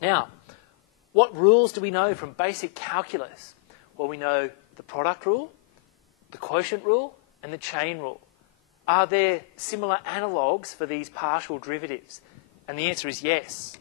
Now, what rules do we know from basic calculus? Well, we know the product rule, the quotient rule, and the chain rule. Are there similar analogues for these partial derivatives? And the answer is yes.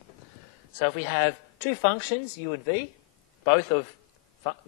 So if we have two functions, u and v, both of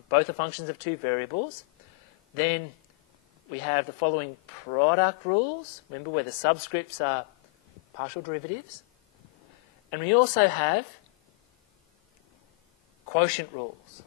both are functions of two variables, then we have the following product rules. Remember where the subscripts are partial derivatives. And we also have quotient rules.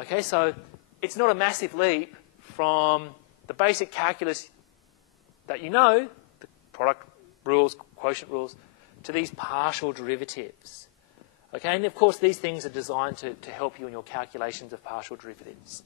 Okay, so it's not a massive leap from the basic calculus that you know, the product rules, quotient rules, to these partial derivatives. Okay, and of course these things are designed to, to help you in your calculations of partial derivatives.